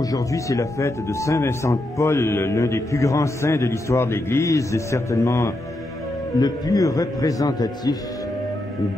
aujourd'hui, c'est la fête de Saint Vincent de Paul, l'un des plus grands saints de l'histoire de l'Église et certainement le plus représentatif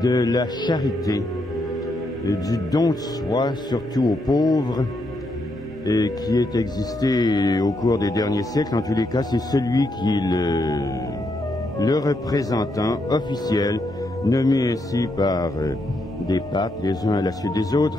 de la charité, du don de soi, surtout aux pauvres, et qui est existé au cours des derniers siècles. En tous les cas, c'est celui qui est le, le représentant officiel, nommé ainsi par euh, des papes, les uns à la suite des autres,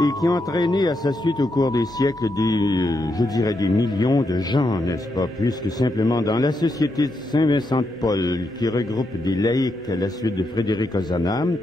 et qui a entraîné à sa suite au cours des siècles des, euh, je dirais, des millions de gens, n'est-ce pas, plus que simplement dans la société de Saint-Vincent de Paul, qui regroupe des laïcs à la suite de Frédéric Ozanam,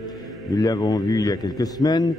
nous l'avons vu il y a quelques semaines,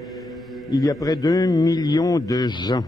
il y a près d'un million de gens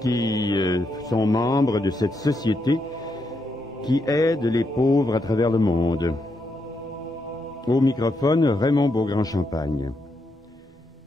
qui euh, sont membres de cette société qui aide les pauvres à travers le monde. Au microphone, Raymond Beaugrand-Champagne.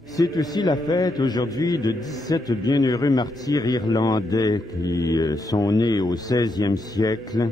C'est aussi la fête aujourd'hui de 17 bienheureux martyrs irlandais qui euh, sont nés au XVIe siècle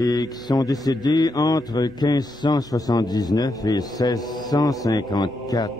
et qui sont décédés entre 1579 et 1654.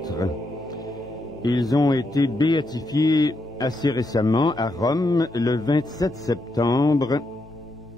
Ils ont été béatifiés assez récemment à Rome le 27 septembre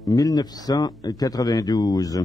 1992.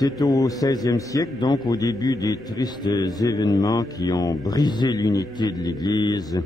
C'est au XVIe siècle, donc au début des tristes événements qui ont brisé l'unité de l'Église,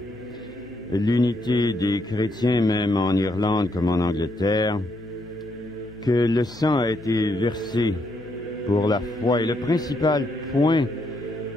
l'unité des chrétiens même en Irlande comme en Angleterre, que le sang a été versé pour la foi. Et le principal point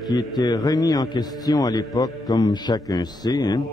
qui était remis en question à l'époque, comme chacun sait, hein,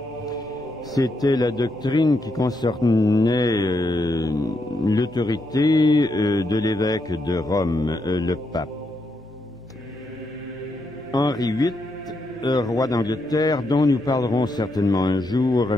c'était la doctrine qui concernait euh, l'autorité euh, de l'évêque de Rome, euh, le pape. Henri VIII, roi d'Angleterre, dont nous parlerons certainement un jour,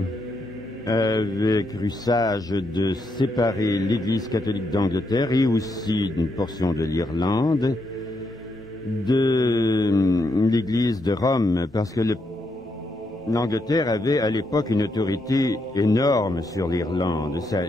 avait cru sage de séparer l'Église catholique d'Angleterre et aussi une portion de l'Irlande de l'Église de Rome, parce que le l'Angleterre avait à l'époque une autorité énorme sur l'Irlande. Ça,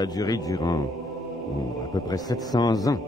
a duré durant à peu près 700 ans.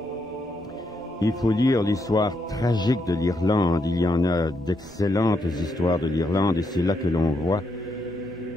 Il faut lire l'histoire tragique de l'Irlande. Il y en a d'excellentes histoires de l'Irlande et c'est là que l'on voit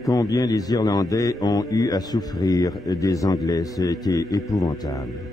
combien les Irlandais ont eu à souffrir des Anglais. C'était épouvantable.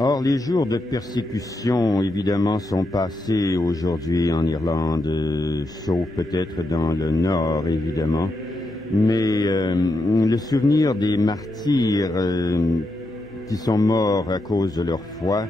Or, les jours de persécution, évidemment, sont passés aujourd'hui en Irlande, euh, sauf peut-être dans le nord, évidemment. Mais euh, le souvenir des martyrs euh, qui sont morts à cause de leur foi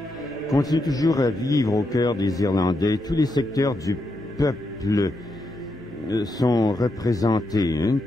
continue toujours à vivre au cœur des Irlandais. Tous les secteurs du peuple sont représentés. Hein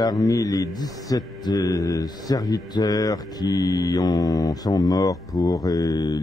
parmi les 17 euh, serviteurs qui ont, sont morts pour euh,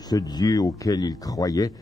ce Dieu auquel ils croyaient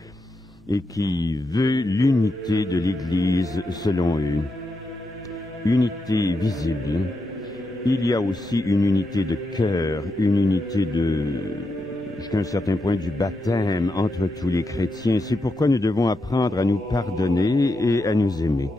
et qui veut l'unité de l'Église selon eux. Unité visible. Il y a aussi une unité de cœur, une unité de, jusqu'à un certain point, du baptême entre tous les chrétiens. C'est pourquoi nous devons apprendre à nous pardonner et à nous aimer.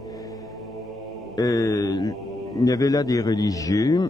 Euh, il y avait là des religieux,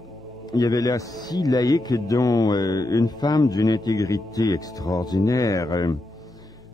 il y avait là six laïcs, dont euh, une femme d'une intégrité extraordinaire, euh,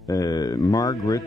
euh, Margaret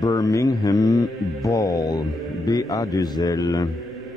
Birmingham Ball, B-A-2-L,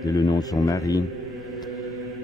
c'est le nom de son mari.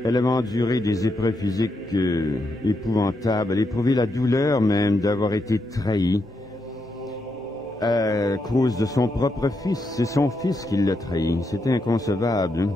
Elle avait enduré des épreuves physiques épouvantables, elle éprouvait la douleur même d'avoir été trahie à cause de son propre fils. C'est son fils qui l'a trahi. C'était inconcevable.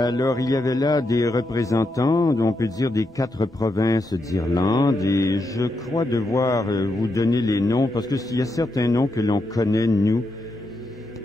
Alors, il y avait là des représentants, on peut dire, des quatre provinces d'Irlande, et je crois devoir euh, vous donner les noms, parce qu'il y a certains noms que l'on connaît, nous,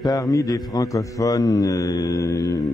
parmi des francophones euh,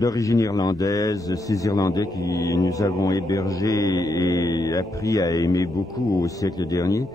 d'origine irlandaise, ces Irlandais qui nous avons hébergés et appris à aimer beaucoup au siècle dernier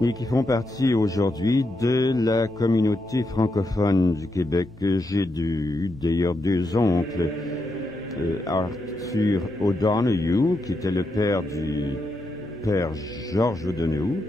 et qui font partie aujourd'hui de la communauté francophone du Québec. J'ai d'ailleurs deux oncles, euh, Arthur O'Donoghue, qui était le père du père Georges O'Donoghue,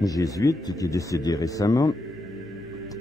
jésuite, qui est décédé récemment,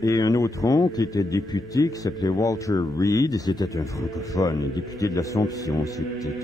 et un autre oncle qui était député, qui s'appelait Walter Reed, c'était un francophone, député de l'Assomption, c'était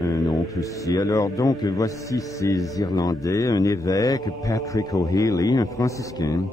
un oncle aussi. Alors donc, voici ces Irlandais, un évêque, Patrick O'Haley, un franciscain,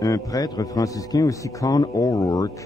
un prêtre franciscain aussi, Con O'Rourke,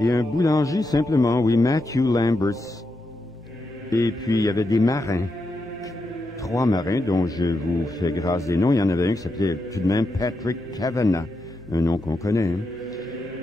et un boulanger simplement, oui, Matthew Lamberts. Et puis il y avait des marins, trois marins dont je vous fais grâce des noms. Il y en avait un qui s'appelait tout de même Patrick Kavanagh, un nom qu'on connaît. Hein.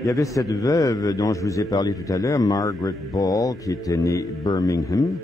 Il y avait cette veuve dont je vous ai parlé tout à l'heure, Margaret Ball, qui était née Birmingham.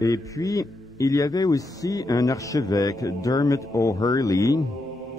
Et puis, il y avait aussi un archevêque, Dermot O'Hurley,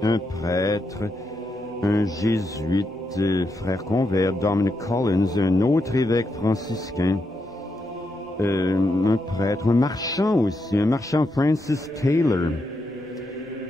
un prêtre, un jésuite, euh, frère convert, Dominic Collins, un autre évêque franciscain, euh, un prêtre, un marchand aussi, un marchand Francis Taylor,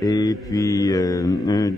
et puis euh,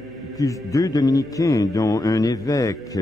deux dominicains, dont un évêque,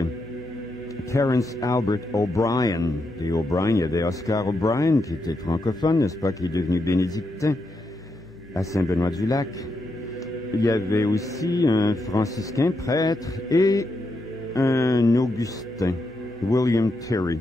Terence Albert O'Brien. Et O'Brien, il y avait Oscar O'Brien, qui était francophone, n'est-ce pas, qui est devenu bénédictin à Saint-Benoît-du-Lac. Il y avait aussi un franciscain prêtre et un augustin, William Terry.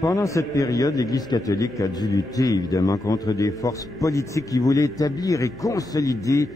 pendant cette période, l'Église catholique a dû lutter évidemment contre des forces politiques qui voulaient établir et consolider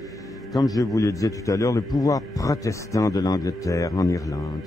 comme je vous le disais tout à l'heure, le pouvoir protestant de l'Angleterre en Irlande.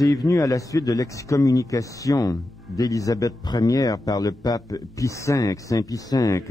C'est venu à la suite de l'excommunication d'Élisabeth Ier par le pape Pie V, Saint Pie V,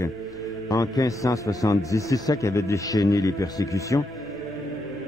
en 1570. C'est ça qui avait déchaîné les persécutions,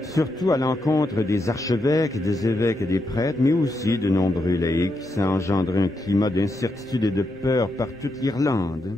surtout à l'encontre des archevêques, des évêques et des prêtres, mais aussi de nombreux laïcs. Ça a engendré un climat d'incertitude et de peur par toute l'Irlande.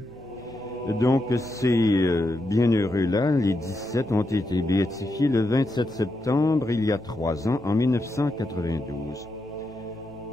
Donc ces euh, bienheureux-là, les 17, ont été béatifiés le 27 septembre, il y a trois ans, en 1992.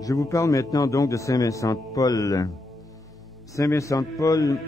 Je vous parle maintenant donc de Saint Vincent de Paul. Saint Vincent de Paul,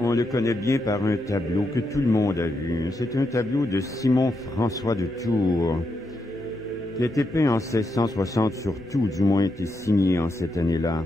on le connaît bien par un tableau que tout le monde a vu. C'est un tableau de Simon François de Tours, qui a été peint en 1660 surtout, du moins été signé en cette année-là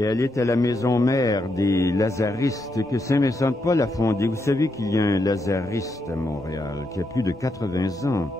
et elle est à la maison mère des Lazaristes que Saint-Vincent de Paul a fondée. Vous savez qu'il y a un Lazariste à Montréal qui a plus de 80 ans,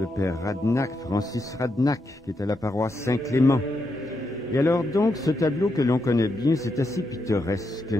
le père Radnac, Francis Radnac, qui est à la paroisse Saint-Clément. Et alors donc, ce tableau que l'on connaît bien, c'est assez pittoresque.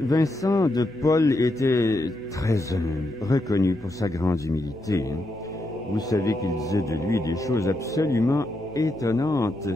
Vincent de Paul était très humble, reconnu pour sa grande humilité. Hein. Vous savez qu'il disait de lui des choses absolument étonnantes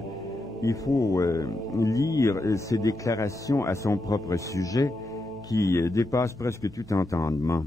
il faut euh, lire ses déclarations à son propre sujet qui euh, dépassent presque tout entendement.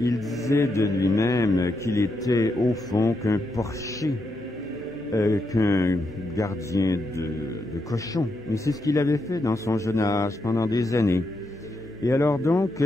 Il disait de lui-même qu'il était au fond qu'un porcher, euh, qu'un gardien de, cochon. Mais c'est ce qu'il avait fait dans son jeune âge pendant des années. Et alors donc,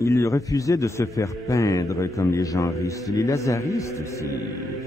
il refusait de se faire peindre comme les gens. Les lazaristes, ses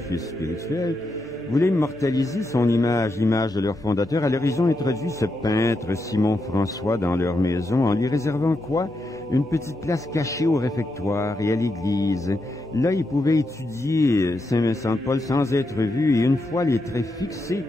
fils spirituels, voulaient immortaliser son image, l'image de leur fondateur. Alors ils ont introduit ce peintre Simon François dans leur maison en lui réservant quoi? Une petite place cachée au réfectoire et à l'église. Là, il pouvait étudier Saint Vincent de Paul sans être vu et une fois les traits fixés,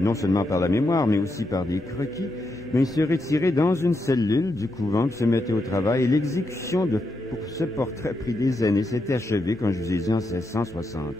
non seulement par la mémoire, mais aussi par des croquis, mais il se retirait dans une cellule du couvent, se mettait au travail et l'exécution de ce portrait pris des années. C'était achevé, comme je vous ai dit, en 1660.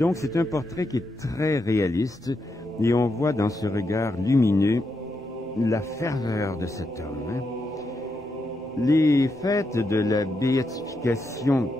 Donc c'est un portrait qui est très réaliste et on voit dans ce regard lumineux la ferveur de cet homme. Hein. Les fêtes de la béatification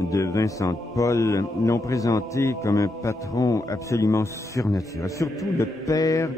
de Vincent Paul l'ont présenté comme un patron absolument surnaturel, surtout le père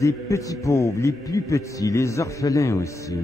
des petits pauvres, les plus petits, les orphelins aussi,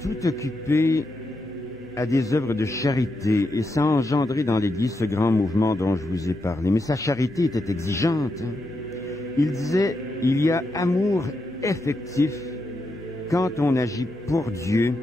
tout occupé à des œuvres de charité et ça a engendré dans l'Église ce grand mouvement dont je vous ai parlé. Mais sa charité était exigeante. Hein. Il disait, il y a amour effectif quand on agit pour Dieu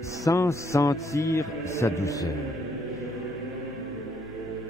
sans sentir sa douceur.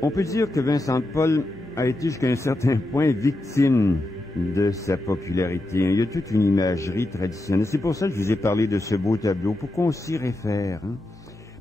On peut dire que Vincent de Paul a été jusqu'à un certain point victime de sa popularité. Il y a toute une imagerie traditionnelle. C'est pour ça que je vous ai parlé de ce beau tableau, pour qu'on s'y réfère. Hein?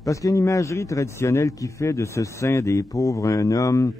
Parce qu'une imagerie traditionnelle qui fait de ce saint des pauvres un homme,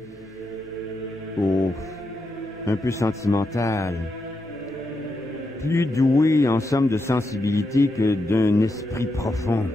oh, un peu sentimental, plus doué en somme de sensibilité que d'un esprit profond.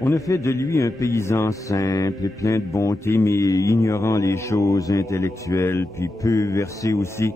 On a fait de lui un paysan simple et plein de bonté, mais ignorant les choses intellectuelles, puis peu versé aussi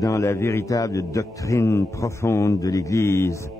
dans la véritable doctrine profonde de l'Église.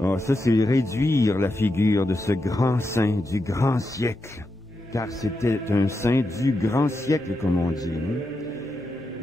Oh, ça, c'est réduire la figure de ce grand saint du grand siècle, car c'était un saint du grand siècle, comme on dit. Hein.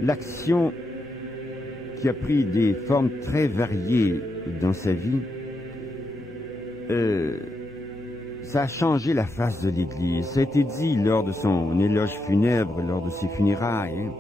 L'action qui a pris des formes très variées dans sa vie, euh, ça a changé la face de l'Église. Ça a été dit lors de son éloge funèbre, lors de ses funérailles. Hein.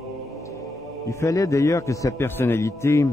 Il fallait d'ailleurs que sa personnalité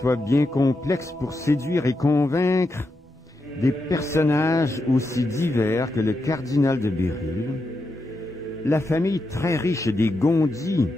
soit bien complexe pour séduire et convaincre des personnages aussi divers que le cardinal de Béryl, la famille très riche des Gondis,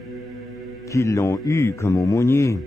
qui l'ont eu comme aumônier,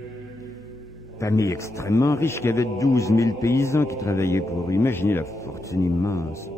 famille extrêmement riche qui avait 12 000 paysans qui travaillaient pour eux. Imaginez la fortune immense.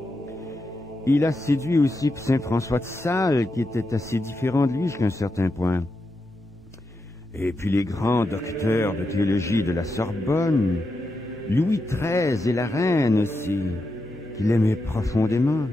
Il a séduit aussi Saint François de Sales, qui était assez différent de lui jusqu'à un certain point. Et puis les grands docteurs de théologie de la Sorbonne, Louis XIII et la reine aussi, qu'il aimait profondément.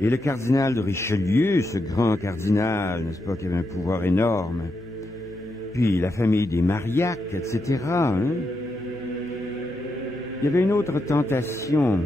Et le cardinal de Richelieu, ce grand cardinal, n'est-ce pas, qui avait un pouvoir énorme. Puis la famille des Mariac, etc. Hein. Il y avait une autre tentation,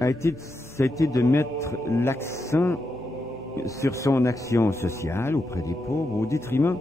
a ça a été de mettre l'accent sur son action sociale auprès des pauvres au détriment,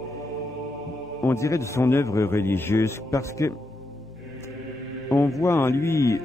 on dirait, de son œuvre religieuse, parce que on voit en lui,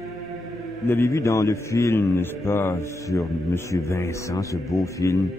l'avez vu dans le film, n'est-ce pas, sur Monsieur Vincent, ce beau film,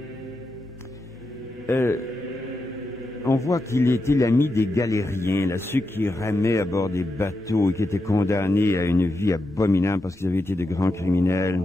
euh, on voit qu'il était l'ami des galériens, là, ceux qui ramaient à bord des bateaux et qui étaient condamnés à une vie abominable parce qu'ils avaient été de grands criminels.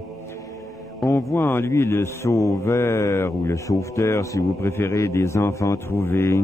On voit en lui le sauveur ou le sauveteur, si vous préférez, des enfants trouvés,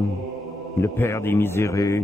le père des miséreux,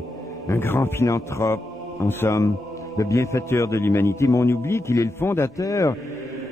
un grand philanthrope, en somme, le bienfaiteur de l'humanité. Mais on oublie qu'il est le fondateur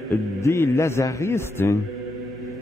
des Lazaristes,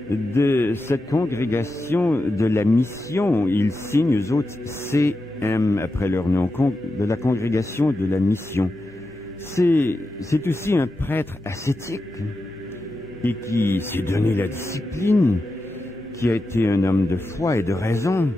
de cette congrégation de la mission. Il signe aux autres CM après leur nom, de la congrégation de la mission. C'est aussi un prêtre ascétique et qui s'est donné la discipline, qui a été un homme de foi et de raison,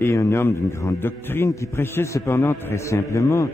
et un homme d'une grande doctrine qui prêchait cependant très simplement.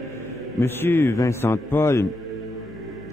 Monsieur Vincent de Paul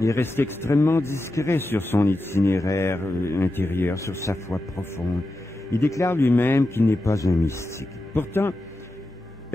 est resté extrêmement discret sur son itinéraire intérieur, sur sa foi profonde. Il déclare lui-même qu'il n'est pas un mystique. Pourtant,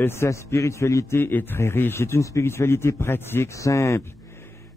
sa spiritualité est très riche. C'est une spiritualité pratique, simple,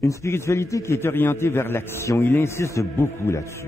une spiritualité qui est orientée vers l'action. Il insiste beaucoup là-dessus.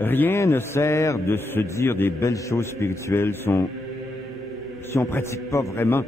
Rien ne sert de se dire des belles choses spirituelles si on ne pratique pas vraiment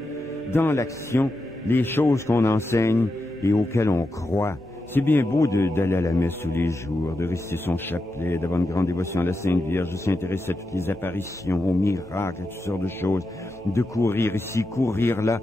dans l'action les choses qu'on enseigne et auxquelles on croit. C'est bien beau d'aller à la messe tous les jours, de réciter son chapelet, d'avoir une grande dévotion à la Sainte Vierge, de s'intéresser à toutes les apparitions, aux miracles, à toutes sortes de choses, de courir ici, courir là,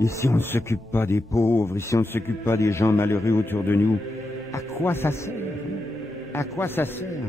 et si on ne s'occupe pas des pauvres, et si on ne s'occupe pas des gens malheureux autour de nous, à quoi ça sert hein? À quoi ça sert?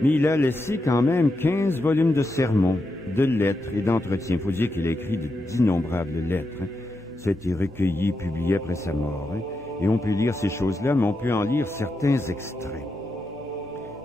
Mais il a laissé quand même 15 volumes de sermons, de lettres et d'entretiens. Il faut dire qu'il a écrit d'innombrables lettres. Hein. Ça a été recueilli, publié après sa mort. Hein. Et on peut lire ces choses-là, mais on peut en lire certains extraits.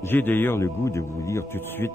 J'ai d'ailleurs le goût de vous lire tout de suite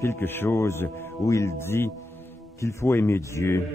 quelque chose où il dit qu'il faut aimer Dieu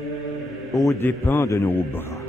au dépens de nos bras.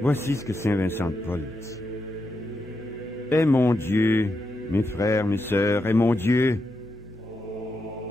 Voici ce que Saint Vincent de Paul dit. Aie mon Dieu, mes frères, mes sœurs, aie mon Dieu,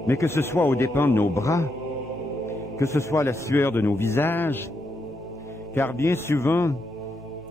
mais que ce soit au dépens de nos bras, que ce soit la sueur de nos visages, car bien souvent,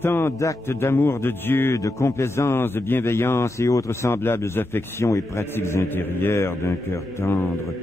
tant d'actes d'amour de Dieu, de complaisance, de bienveillance et autres semblables affections et pratiques intérieures d'un cœur tendre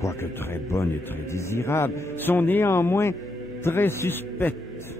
quoique très bonne et très désirable, sont néanmoins très suspectes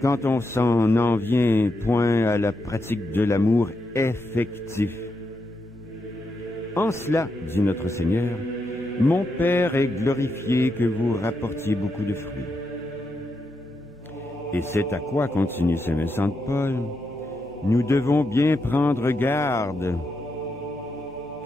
quand on s'en en vient point à la pratique de l'amour effectif. En cela, dit notre Seigneur, mon Père est glorifié que vous rapportiez beaucoup de fruits. Et c'est à quoi, continue Saint Vincent de Paul, nous devons bien prendre garde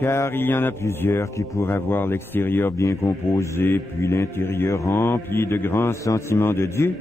car il y en a plusieurs qui, pour avoir l'extérieur bien composé, puis l'intérieur rempli de grands sentiments de Dieu,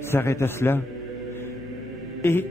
s'arrêtent à cela. Et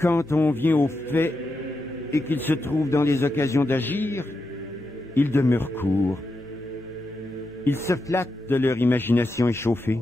quand on vient au fait et qu'ils se trouvent dans les occasions d'agir, ils demeurent courts. Ils se flattent de leur imagination échauffée.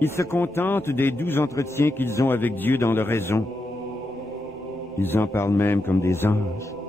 Ils se contentent des doux entretiens qu'ils ont avec Dieu dans leur raison. Ils en parlent même comme des anges.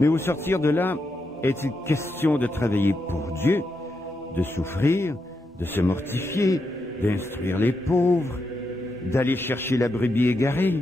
Mais au sortir de là, est-il question de travailler pour Dieu, de souffrir, de se mortifier, d'instruire les pauvres, d'aller chercher la brebis égarée,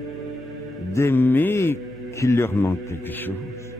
d'aimer qu'il leur manque quelque chose,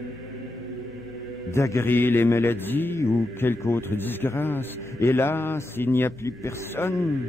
d'agréer les maladies ou quelque autre disgrâce? Hélas, il n'y a plus personne.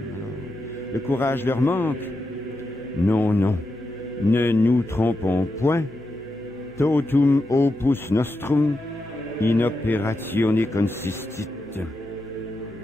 Le courage leur manque. Non, non, ne nous trompons point. Totum opus nostrum in operatione consistit.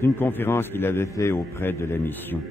Une conférence qu'il avait fait auprès de la mission.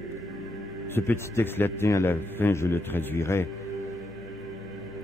Ce petit texte latin à la fin, je le traduirai.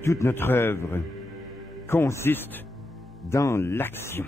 Toute notre œuvre consiste dans l'action.